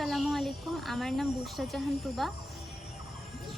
আসসালামু আলাইকুম। আমার নাম বুশরা জাহান তুবা।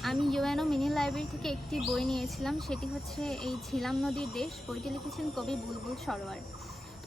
আমি ইউএনও মিনি লাইব্রেরি থেকে একটি বই নিয়েছিলাম। সেটি হচ্ছে এই ঝিলাম নদীর দেশ। বইটি লিখেছেন কবি বুলবুল সরোয়ার।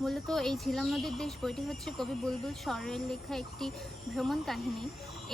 মূলত এই ঝিলাম নদীর দেশ বইটি হচ্ছে কবি বুলবুল সরোয়ারের লেখা একটি ভ্রমণ কাহিনী।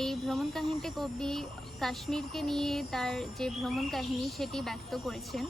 এই ভ্রমণ কাহিনীতে কবি কাশ্মীরকে নিয়ে তার যে ভ্রমণ কাহিনী, সেটি ব্যক্ত করেছেন।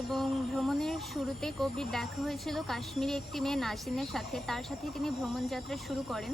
এবং ভ্রমণের শুরুতে কবির দেখা হয়েছিল কাশ্মীরে একটি মেয়ে নাজিনের সাথে। তার সাথে তিনি ভ্রমণ যাত্রা শুরু করেন।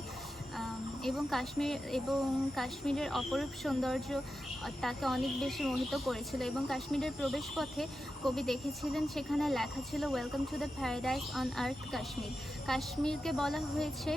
এবং কাশ্মীর, এবং কাশ্মীরের অপরূপ সৌন্দর্য তাকে অনেক বেশি মোহিত করেছিল। এবং কাশ্মীরের প্রবেশ পথে কবি দেখেছিলেন, সেখানে লেখা ছিল welcome to the paradise on earth Kashmir কাশ্মীরকে বলা হয়েছে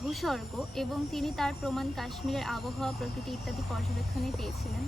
ভূস্বর্গ, এবং তিনি তার প্রমাণ কাশ্মীরের আবহাওয়া, প্রকৃতি ইত্যাদি পর্যবেক্ষণে পেয়েছিলেন।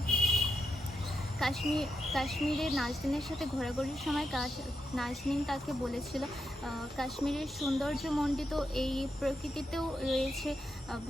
কাশ্মীর, কাশ্মীরে নাজদিনের সাথে ঘোরাঘুরির সময় কাশ- নাজনীন তাকে বলেছিল কাশ্মীরের সৌন্দর্যমণ্ডিত এই প্রকৃতিতেও রয়েছে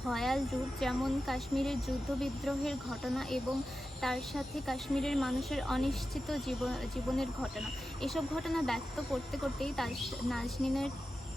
ভয়াল রূপ যেমন কাশ্মীরের যুদ্ধ বিদ্রোহের ঘটনা এবং তার সাথে কাশ্মীরের মানুষের অনিশ্চিত জীবন জীবনের ঘটনা। এসব ঘটনা ব্যক্ত করতে করতেই তার নাজনীনের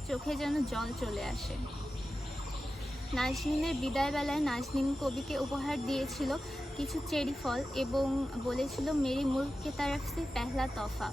চোখে যেন জল চলে আসে। নাজনীনের বিদায়বেলায় নাজনীন কবিকে উপহার দিয়েছিল কিছু চেরি ফল এবং বলেছিল, মেরি মুল্ককে তারফ সে পেহলা তফা।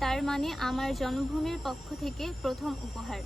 তার মানে আমার জন্মভূমির পক্ষ থেকে প্রথম উপহার।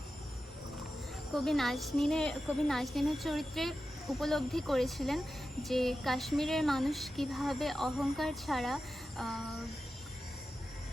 কবি নাজনীনের কবি নাজনীনের চরিত্রে উপলব্ধি করেছিলেন যে, কাশ্মীরের মানুষ কীভাবে অহংকার ছাড়া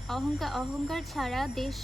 অহংকার অহংকার ছাড়া দেশ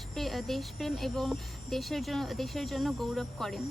দেশপ্রেম এবং দেশের জন্য দেশের জন্য গৌরব করেন।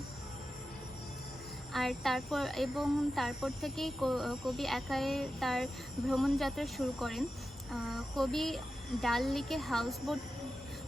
আর তারপর, এবং তারপর থেকেই কবি একাই তার ভ্রমণ যাত্রা শুরু করেন। কবি ডাল লেকে হাউস বোট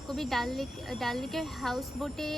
কবি ডাল লেক ডাল লেকের হাউস বোটে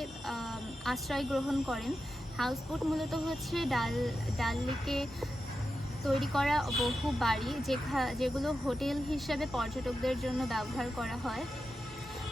আশ্রয় গ্রহণ করেন। হাউস বোট মূলত হচ্ছে ডাল ডাল লেকে তৈরি করা বহু বাড়ি যেগুলো হোটেল হিসাবে পর্যটকদের জন্য ব্যবহার করা হয়।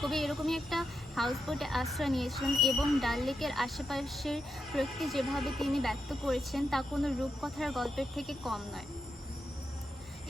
কবি এরকমই একটা হাউস বোটে আশ্রয় নিয়েছিলেন এবং ডাল লেকের আশেপাশের প্রকৃতি যেভাবে তিনি ব্যক্ত করেছেন, তা কোনো রূপকথার গল্পের থেকে কম নয়।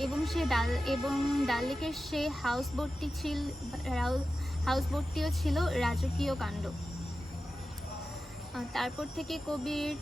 এবং সে ডাল, এবং ডাল লেকের সে হাউস বোটটি ছিল হাউস বোটটিও ছিল রাজকীয় কাণ্ড। তারপর থেকে কবির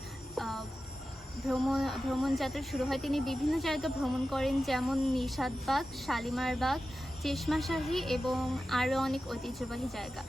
ভ্রমণ ভ্রমণ যাত্রা শুরু হয়। তিনি বিভিন্ন জায়গা ভ্রমণ করেন, যেমন নিষাদবাগ শালিমারবাগ চেশমাশাহী এবং আরও অনেক ঐতিহ্যবাহী জায়গা।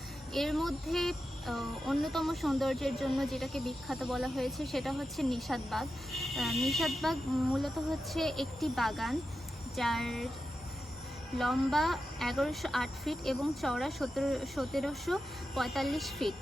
এর মধ্যে অন্যতম সৌন্দর্যের জন্য যেটাকে বিখ্যাত বলা হয়েছে সেটা হচ্ছে নিষাদবাগ নিষাদবাগ মূলত হচ্ছে একটি বাগান যার লম্বা এগারোশো আট ফিট এবং চওড়া সতেরো, সতেরোশো পঁয়তাল্লিশ ফিট।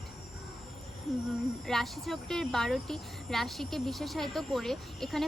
রাশিচক্রের বারোটি রাশিকে বিশেষায়িত করে এখানে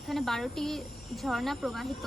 এখানে বারোটি ঝর্ণা প্রবাহিত।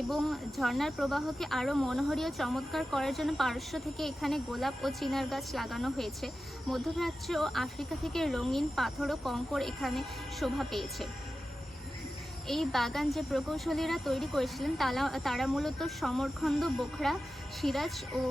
এবং ঝর্ণার প্রবাহকে আরও মনোহরী ও চমৎকার করার জন্য পারস্য থেকে এখানে গোলাপ ও চিনার গাছ লাগানো হয়েছে। মধ্যপ্রাচ্য ও আফ্রিকা থেকে রঙিন পাথর ও কঙ্কর এখানে শোভা পেয়েছে। এই বাগান যে প্রকৌশলীরা তৈরি করেছিলেন তারা তারা মূলত সমরখন্দ বোখরা, সিরাজ ও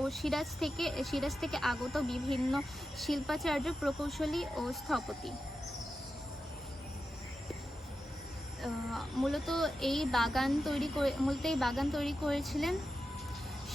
ও সিরাজ থেকে সিরাজ থেকে আগত বিভিন্ন শিল্পাচার্য, প্রকৌশলী ও স্থপতি। মূলত এই বাগান তৈরি করে মূলত এই বাগান তৈরি করেছিলেন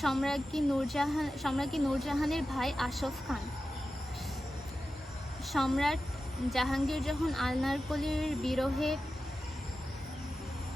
সম্রাজ্ঞী নূরজাহান সম্রাজ্ঞী নূরজাহানের ভাই আশফ খান। সম্রাট জাহাঙ্গীর যখন আলনারকলির বিরহে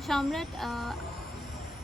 সম্রাট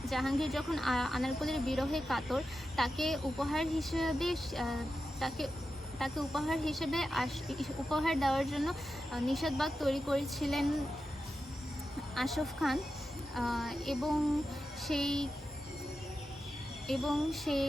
জাহাঙ্গীর যখন আনারকলির বিরহে কাতর তাকে উপহার হিসেবে তাকে তাকে উপহার হিসেবে আস- উপহার দেওয়ার জন্য আহ, নিষাদবাগ তৈরি করেছিলেন আশফ খান এবং সেই এবং সেই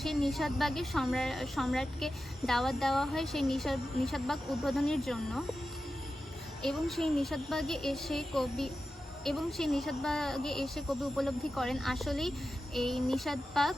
সেই নিষাদবাগে সম্রাট সম্রাটকে দাওয়াত দেওয়া হয় সেই নিষাদ নিষাদবাগ উদ্বোধনের জন্য। এবং সেই নিষাদবাগে এসে কবি, এবং সেই নিষাদবাগে এসে কবি উপলব্ধি করেন আসলেই এই নিষাদবাগ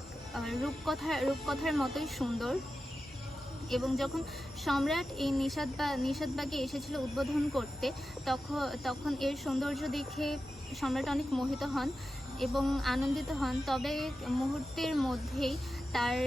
রূপকথা রূপকথার মতোই সুন্দর। এবং যখন সম্রাট এই নিষাদবা নিষাদবাগে এসেছিল উদ্বোধন করতে তখন তখন এর সৌন্দর্য দেখে সম্রাট অনেক মোহিত হন এবং আনন্দিত হন। তবে মুহূর্তের মধ্যেই তার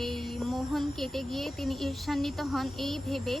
এই মোহন কেটে গিয়ে তিনি ঈর্ষান্বিত হন। এই ভেবে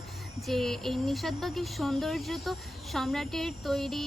যে এই নিষাদবাগের সৌন্দর্য তো সম্রাটের তৈরি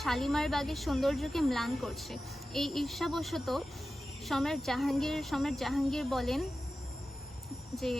শালিমার বাগের সৌন্দর্যকে ম্লান করছে। এই ঈর্ষাবশত সম্রাট জাহাঙ্গীর সম্রাট জাহাঙ্গীর বলেন যে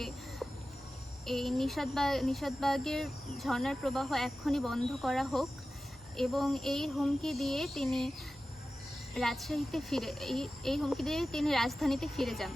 এই নিষাদবাগ নিষাদবাগের ঝর্ণার প্রবাহ এক্ষুনি বন্ধ করা হোক এবং এই হুমকি দিয়ে তিনি রাজশাহীতে ফিরে এই এই হুমকি দিয়ে তিনি রাজধানীতে ফিরে যান।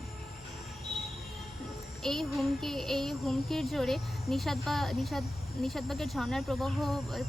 এই হুমকি এই হুমকির জোরে নিষাদবা নিষাদ নিষাদবাগের ঝর্ণার প্রবাহ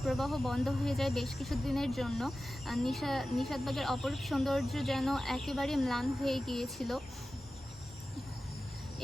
প্রবাহ বন্ধ হয়ে যায় বেশ কিছু দিনের জন্য। নিশা নিষাদবাগের অপরূপ সৌন্দর্য যেন একেবারে ম্লান হয়ে গিয়েছিল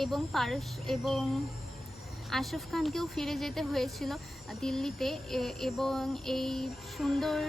এবং পারস এবং আশরাফ খানকেও ফিরে যেতে হয়েছিল দিল্লিতে এবং এই সুন্দর,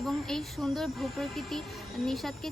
এবং এই সুন্দর ভূপ্রকৃতি নিষাদকে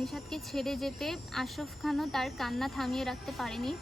নিষাদকে ছেড়ে যেতে আশরাফ খানও তার কান্না থামিয়ে রাখতে পারেনি।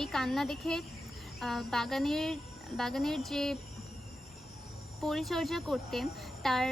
এই কান্না দেখে বাগানের বাগানের যে পরিচর্যা করতেন, তার,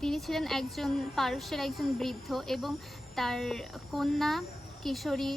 তিনি ছিলেন একজন পারস্যের একজন বৃদ্ধ, এবং তার কন্যা কিশোরী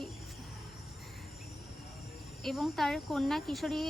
এবং তার কন্যা কিশোরী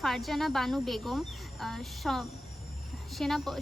ফারজানা বানু বেগম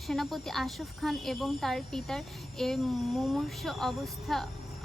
সেনাপতি আশরাফ খান এবং তার পিতার এই মুমূর্ষ অবস্থা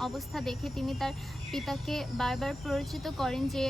অবস্থা দেখে তিনি তার পিতাকে বারবার প্ররোচিত করেন যে,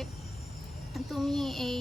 তুমি এই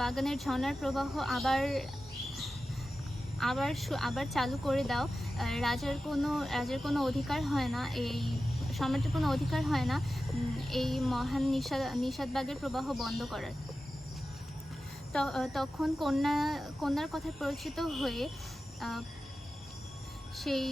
বাগানের ঝর্ণার প্রবাহ আবার আবার আবার চালু করে দাও। রাজার কোনো রাজার কোনো অধিকার হয় না এই সম্রাটের কোনো অধিকার হয় না এই মহান নিষাদ নিষাদবাগের প্রবাহ বন্ধ করার। তখন কন্যা কন্যার কথা পরিচিত হয়ে সেই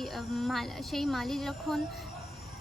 সেই মালি যখন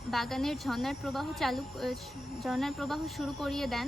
বাগানের ঝর্ণার প্রবাহ চালু আহ, ঝর্ণার প্রবাহ শুরু করিয়ে দেন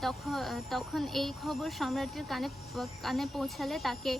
তখন তখন এই খবর সম্রাটের কানে কানে পৌঁছালে তাকে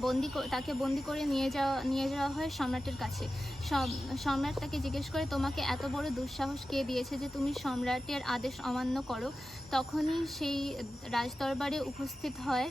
বন্দি তাকে বন্দি করে নিয়ে যাওয়া নিয়ে যাওয়া হয় সম্রাটের কাছে। সম- সম্রাট তাকে জিজ্ঞেস করে, তোমাকে এত বড় দুঃসাহস কে দিয়েছে যে তুমি সম্রাটের আদেশ অমান্য করো? তখনই সেই রাজদরবারে উপস্থিত হয়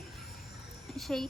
সেই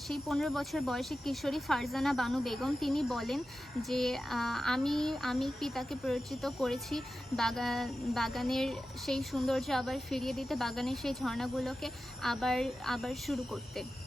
সেই পনেরো বছর বয়সী কিশোরী ফারজানা বানু বেগম। তিনি বলেন যে আমি আমি পিতাকে প্ররোচিত করেছি বাগান বাগানের সেই সৌন্দর্য আবার ফিরিয়ে দিতে, বাগানের সেই ঝর্ণাগুলোকে আবার আবার শুরু করতে।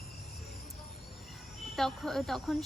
তখন তখন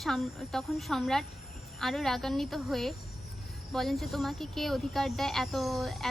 তখন সম্রাট আরও রাগান্বিত হয়ে বলেন যে, তোমাকে কে অধিকার দেয় এত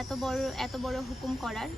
এত বড় এত বড় হুকুম করার?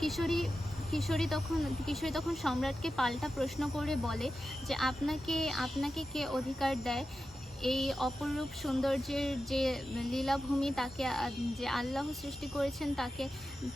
কিশোরী কিশোরী তখন কিশোরী তখন সম্রাটকে পাল্টা প্রশ্ন করে বলে যে, আপনাকে আপনাকে কে অধিকার দেয়? এই অপরূপ সৌন্দর্যের যে লীলাভূমি তাকে, যে আল্লাহ সৃষ্টি করেছেন তাকে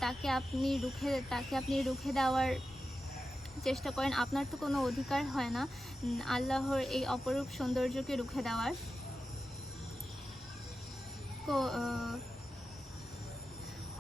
তাকে আপনি রুখে, তাকে আপনি রুখে দেওয়ার চেষ্টা করেন, আপনার তো কোনো অধিকার হয় না। আল্লাহর এই অপরূপ সৌন্দর্যকে রুখে দেওয়ার।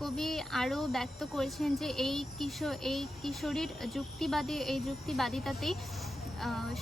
কবি আরও ব্যক্ত করেছেন যে এই কিশোর, এই কিশোরীর যুক্তিবাদী, এই যুক্তিবাদিতাতেই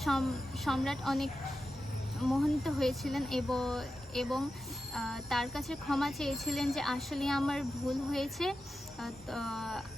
সম- সম্রাট অনেক মোহিত হয়েছিলেন এবং তার কাছে ক্ষমা চেয়েছিলেন যে আসলে আমার ভুল হয়েছে।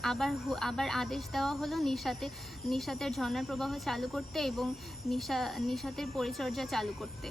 আবার আবার আদেশ দেওয়া হলো নিশাতে নিশাতের ঝর্ণার প্রবাহ চালু করতে এবং নিশা নিশাতের পরিচর্যা চালু করতে।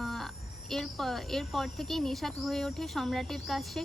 আহ, এরপর থেকেই নিষাদ হয়ে ওঠে সম্রাটের কাছে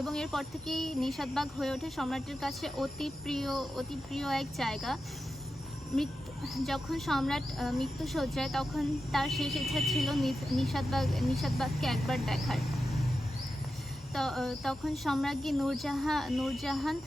এবং এরপর থেকেই নিষাদবাগ হয়ে ওঠে সম্রাটের কাছে অতি প্রিয় অতি প্রিয় এক জায়গা। যখন সম্রাট মৃত্যু সজ্জায় তখন তার শেষ ইচ্ছা ছিল নিষাদবাগ নিষাদবাগকে একবার দেখার। তখন সম্রাজ্ঞী নূরজাহান নূরজাহান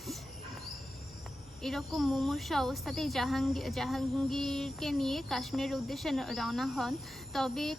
এরকম মুমূর্ষ অবস্থাতেই জাহাঙ্গীর জাহাঙ্গীরকে নিয়ে কাশ্মীরের উদ্দেশ্যে রওনা হন। তবে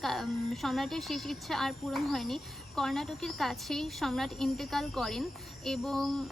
সম্রাটের শেষ ইচ্ছা আর পূরণ হয়নি। কর্ণাটকের কাছেই সম্রাট ইন্তেকাল করেন এবং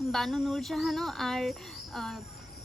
বানু নূরজাহানও আর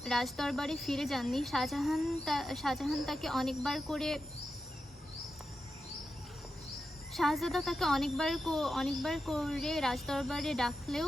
রাজদরবারে ফিরে যাননি। শাহজাহান তা- শাহজাহান তাকে অনেকবার করে শাহজাদা তাকে অনেকবার অনেকবার করে রাজদরবারে ডাকলেও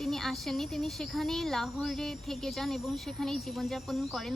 তিনি আসেননি। তিনি সেখানেই লাহোরে থেকে যান এবং সেখানেই জীবনযাপন করেন।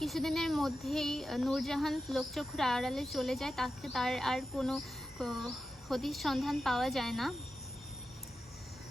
কিছুদিনের মধ্যেই নূরজাহান লোকচক্ষুর আড়ালে চলে যায়। তাকে তার আর কোনো ক্ষতির সন্ধান পাওয়া যায় না।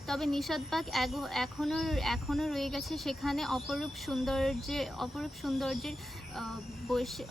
তবে নিষাদবাগ এগো- এখনও এখনও রয়ে গেছে সেখানে অপরূপ সৌন্দর্যের অপরূপ সৌন্দর্যের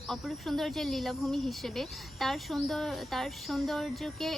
অপরূপ সৌন্দর্যের লীলাভূমি হিসেবে তার সুন্দর, তার সৌন্দর্যকে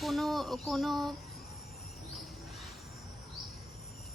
কোনো কোনো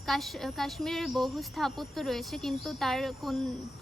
কাশ, কাশ্মীরের বহু স্থাপত্য রয়েছে কিন্তু তার কোন,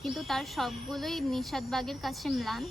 কিন্তু তার সবগুলোই নিষাদবাগের কাছে ম্লান।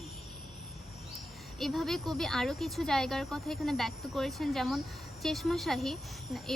এভাবে কবি আরও কিছু জায়গার কথা এখানে ব্যক্ত করেছেন যেমন চেশমাশাহী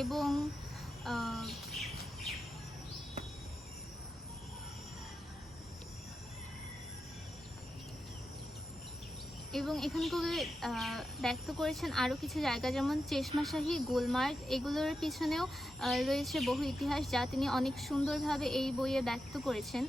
এবং এবং কবি ব্যক্ত করেছেন আরও কিছু জায়গা, যেমন চেশমাশাহী গোলমার্গ, এগুলোর পিছনেও রয়েছে বহু ইতিহাস যা তিনি অনেক সুন্দরভাবে এই বইয়ে ব্যক্ত করেছেন।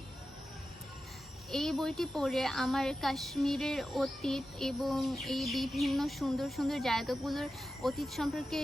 এই বইটি পড়ে আমার কাশ্মীরের অতীত এবং এই বিভিন্ন সুন্দর সুন্দর জায়গাগুলোর অতীত সম্পর্কে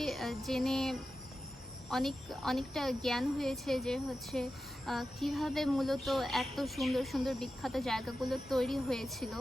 জেনে অনেক, অনেকটা জ্ঞান হয়েছে যে হচ্ছে কীভাবে মূলত এত সুন্দর সুন্দর বিখ্যাত জায়গাগুলো তৈরি হয়েছিল।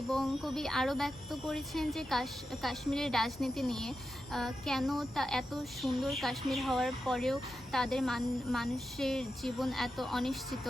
এবং কবি আরও ব্যক্ত করেছেন যে কাশ, কাশ্মীরের রাজনীতি নিয়ে কেন তা এত সুন্দর কাশ্মীর হওয়ার পরেও তাদের মান, মানুষের জীবন এত অনিশ্চিত।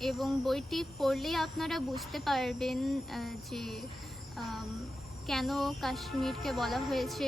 এবং বইটি পড়লেই আপনারা বুঝতে পারবেন যে কেন কাশ্মীরকে বলা হয়েছে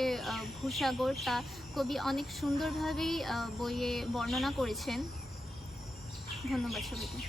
ভূসাগর। তা কবি অনেক সুন্দরভাবেই বইয়ে বর্ণনা করেছেন। ধন্যবাদ সবাইকে।